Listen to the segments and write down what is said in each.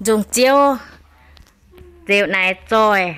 dùng chiêu. Rượu này rồi.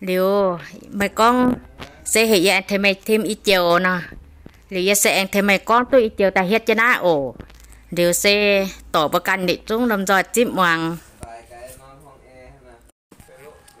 Liệu mấy con sẽ hiện dạng thì mày thêm ít chiều nè? Liệu sẽ thêm mày con tôi ít chiều ta hết cho nó ổ? Liệu sẽ tổ bậc căn để chúng làm giỏi chim hoàng?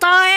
Tôi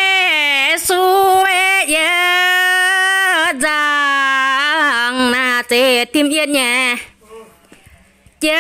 su ye rằng na sẽ tìm yên nhà chiều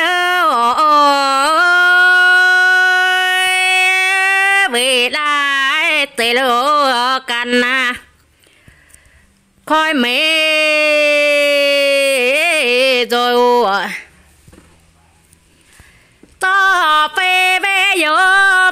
lại lô căn na à. khói mê rồi à. to phê bê yo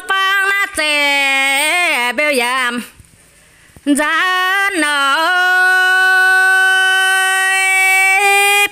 pang na tê giá nở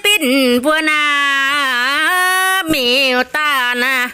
pin vua na miêu ta na.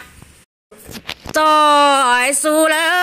Tôi su lời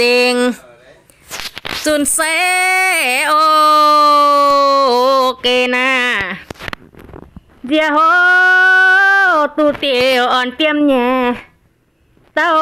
nơ tình sun ô kê na dia hô, tu tiêu on tiêm nhà tao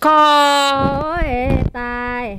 khói tài.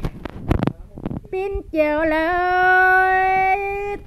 Pin chiều lời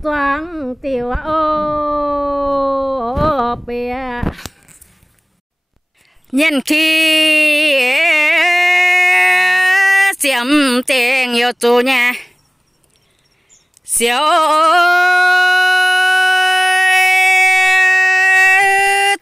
toàn tiểu ô bé nhân khi xiêm tiền yêu chủ nhà xíu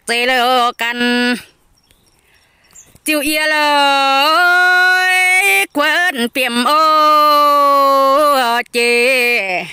tê lô căn. Tiêu ia lô quên tiệm ô chê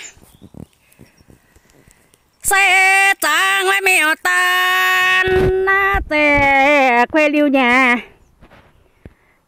xe trang lại mèo tan na tè quê liu nhà.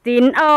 Tin ơi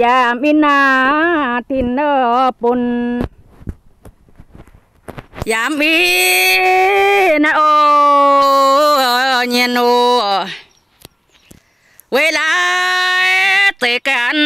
ya in na tin ơ pun ya in na ô, nhiên ô. Quê lại tê can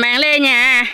mang lên nhà.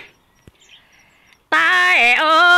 Tai ơi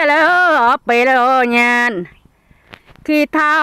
ยแล้วไปแล้วงานขี้เท้า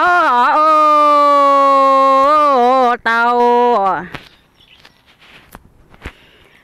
เตา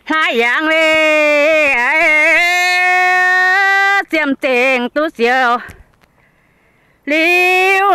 หลายอย่างเลยเสียมเจงตุเสียวลิว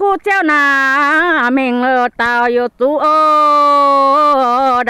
คู่เจ้านาเมงเตาอยู่ตู้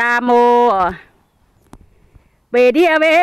ดาโม tin đi lỡ bê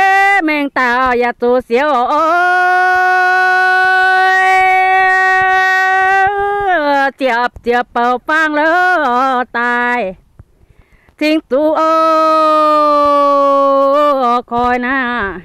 lỡ nhàn khi tháo ô tàu hai dạng đi xiêm tiền tu siêu liu ơi cu treo na mình ở tàu yêu tu ô đà mùa về đi về mình tàu ya tu siêu ơi chập chập bầu phang lỡ tài chính tu ô coi na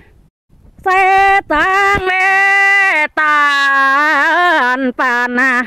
xe tăng lê tàn phàn na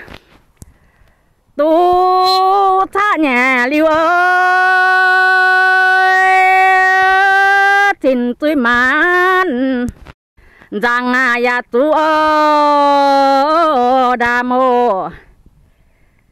tu tha nhà liu ơi tin tôi man. Rằng à ya tu ô đà mô.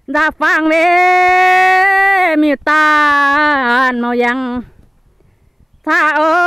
Đà phang về mi tan mô yang tha ơi,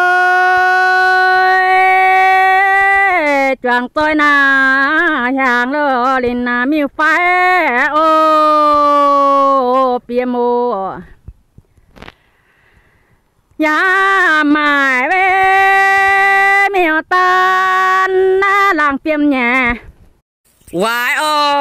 choàng tôi na hàng lơ linh na mi phai ô bia mô nhà mãi về mèo tan na làng tiêm nhà. Hoài ô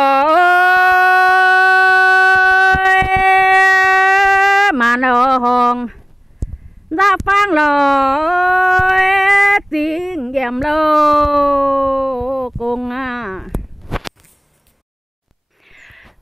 mà nó hồng ra phang lời tiếng gièm lô cùng à.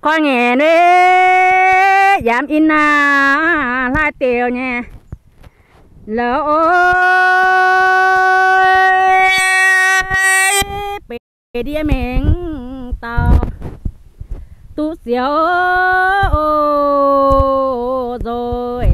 Coi nghe nè dám in à lai tiêu nha lỡ ơi bề đi mình tao tu xíu rồi.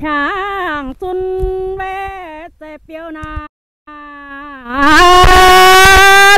Hàng xuân về sẽ phiêu na.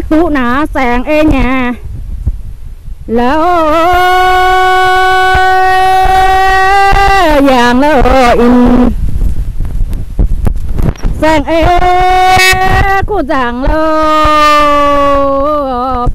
Tu nà sang ê nhà lâu in sang ê cô giảng lơ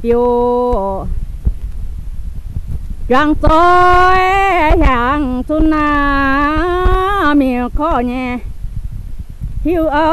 biểu răng tôi hàng xuân na miệng khó nhẹ. Hiu ơi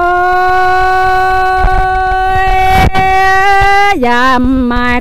giảm mai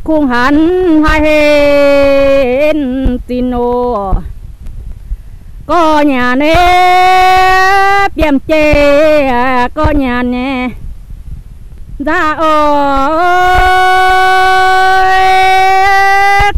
hai tin có nhà nè biếm chê, có nhà nè. Dạ Ra ơi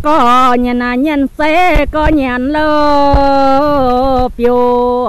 có nhà nà nhân xe có nhà lô piu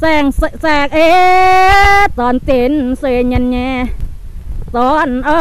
sang sang ế, toàn tiền xe nhân nhẹ toàn ơi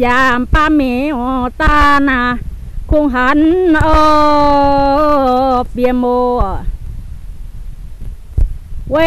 giảm pa mi ta nà khung hắn ở bia mô quê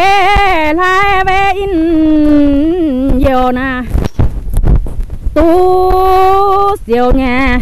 lại về in nhiều na. Tu siêu nhà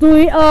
tôi ơi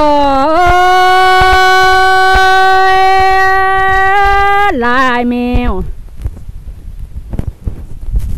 lại mèo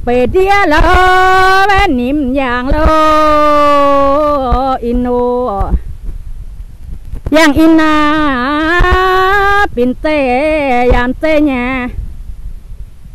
về dia lơ bên niệm dạng lơ ino yang ina pin tê yan tê nha.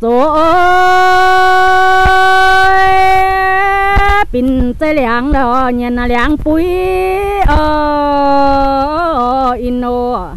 Rồi, pin tê liang đó nhà na liang bụi ờ ino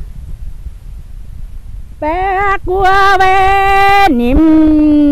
bé qua bé niệm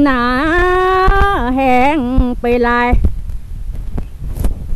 na แห้งไปลาย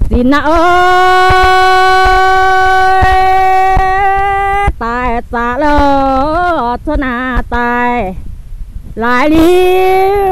สินะเออตายสาเลชนาตายหลายลิ้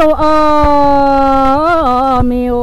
วเออมิว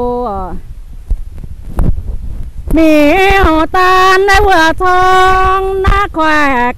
มีหอตาในหัวทองหน้าแขว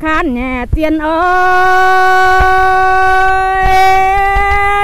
ขันแห่เจียนเอ้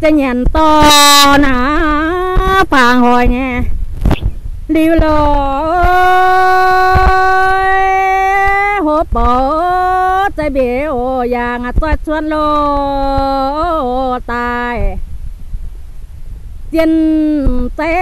lại liêu ơ miêu miêu tan đã vừa thong na khỏe khăn nhẹ tiền ơi tin piu thong à dàn vải ô tô dám kín mê niềm tài ăn hoạt ăn hai nhà sao cùng kín na yang âu tan mian na ô thong ô quang pê cho nhận to na phàng hồi nha liêu lôi hộp bỏ tay biểu vàng toa xuân lô tài. Tiền tế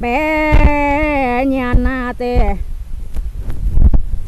bé nhà na tê.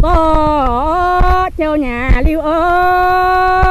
Có treo nhà liêu ơi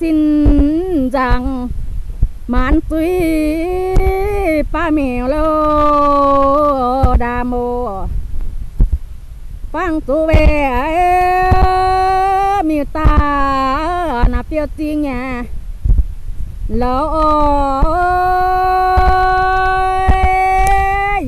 xin rằng tuy pa mèo lô đà mô phang tu về miêu ta na piêu tiếng nhà lô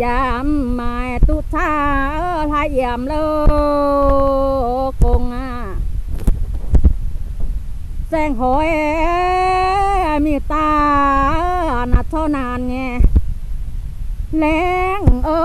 giảm mai tu tha hai giảm lô cùng à sang hỏi mi ta na thọ nàn nghe lén ơi,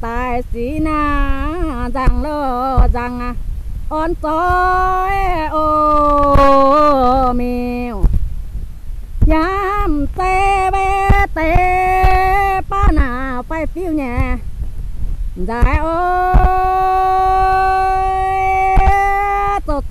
tài sĩ na rằng lơ rằng à. on tối ô miêu. Dám tê bê tê ba nào phải phiêu nhà dài ơi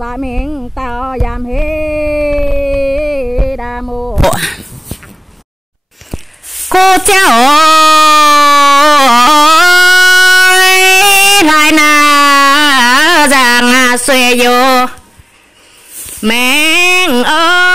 tại mình tao dám hê đa mô. Cô cháu ơi, lại na rằng xuê vô. Mẹ ơi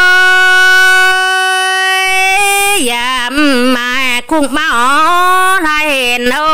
giảm mà cũng bảo lại hẹn ô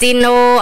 xin ô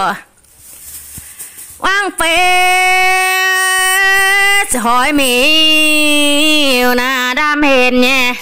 phê. Hỏi mi na đam hẹn nhé.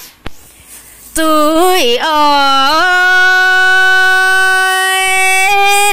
Tôi ơi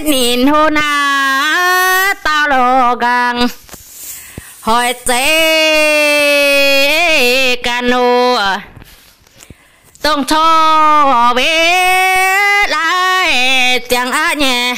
nhìn hô na tao lo gang hỏi chế cano tông cho bé lại tiếng á nhẹ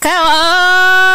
khéo ơi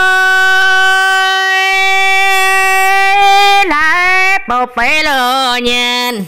lại bảo phải lờ nhện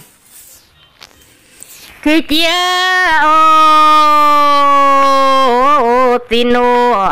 khi chia ô, tin ô.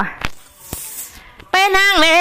Bên hàng lê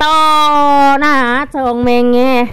to, na chồng mình nghe.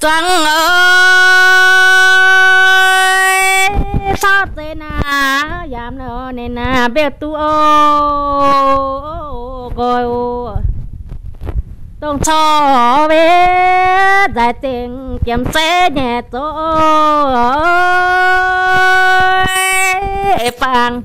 Trăng ơi sao tên na dám nữa nên na biết tu ô coi ô tông cho về giải tình kiếm xe nhẹ tôi phàng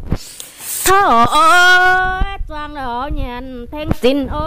thở ơi choang đó nhận thanh xin ô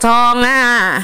thong à.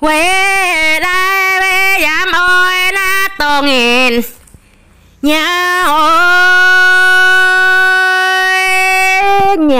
Quê đây về dám ôi na to nghìn nhà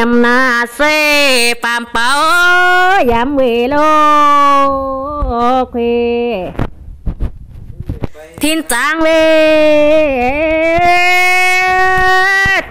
ôi nhầm na xê pam bao dám về lô khuê thiên trang về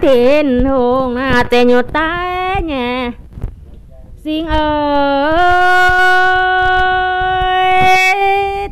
thiên hùng à tê nhột tay nhẹ xin ơi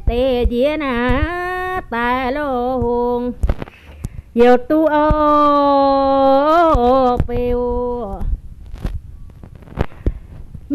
tê dĩa na tài lô hùng. Yêu tu ô phiêu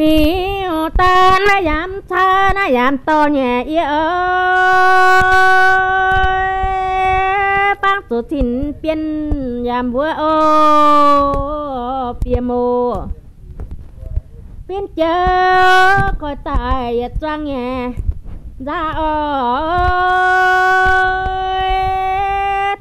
mi ta na yam cha na yam to nhẹ yêu ơi bác tổ thìn biên yam vua ô, bia mô. Biên chớ coi tài trang nhẹ ra ơi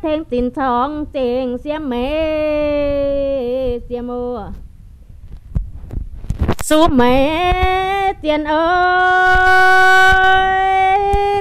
thêm tin thong tiền xiêm mê xiêm mô số mẹ tiền ơi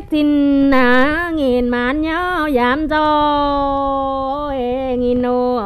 tin na nghìn màn nhau dám cho nghìn nô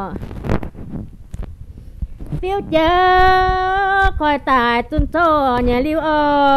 tiêu chớ coi tài tuân thô nhà lưu ơi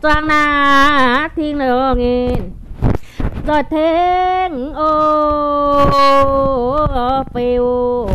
toang na thiên lộ nghìn rồi thêm ô phiêu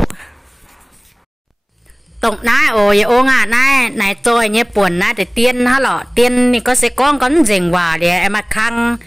tổng nãy ôi ô ngà nãy này tôi nhé buồn nãy để tiên hả lọ? Tiên thì có sẽ con con dình hòa để em mà khăng.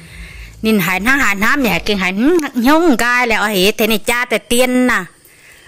Nhìn hải năng hải nam nhẹ kinh hải nhung gai lại ở thế này cha để tiên nà,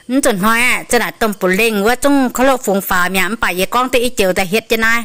nó chuẩn hoa, à cho là tôm bù linh với trong khó lộ phùng phà mẹ em phải con tự chiều tại hết trên này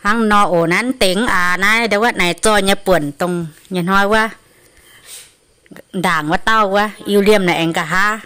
hăng nọ ổ nán tiếng à này đâu này tôi nhé buồn tông nhìn hoa quá. Đảng quá tao quá yêu liêm này anh cả ha.